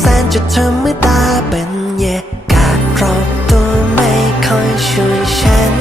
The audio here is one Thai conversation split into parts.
แสนจะธรรมดาเป็รรยากาศรอบตัวไม่ค่อยช่วยฉัน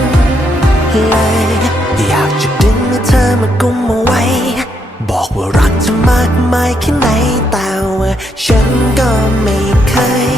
เลยอยากจะดึงเธอมากุมเอาไว้ บอกว่ารักเธอมากมายแค่ไหนแต่ว่าฉันก็ไม่เคย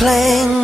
คิ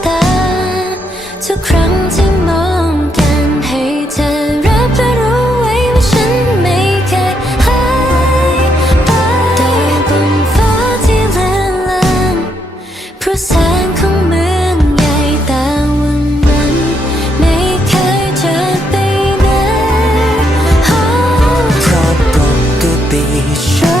ฉั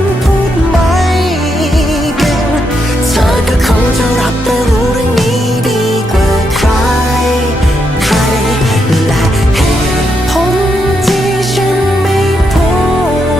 นพูดไม่เก่งเธอก็คงจะรับและรู้เรื่องนี้ดีกว่าใคร ใคร และเหตุผลที่ฉันไม่พู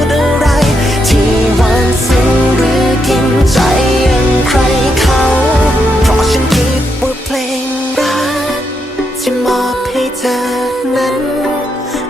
ดอะไร ที่หวานซึ้งหรือกินใจอย่างใครเขา เพราะฉันคิดว่าเพลงรักที่มอบให้เธอนั้น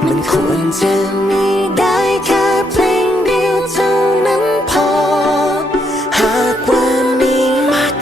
มันควรจะมี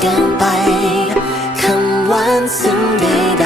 เกินไปคำหวานซึ้งใด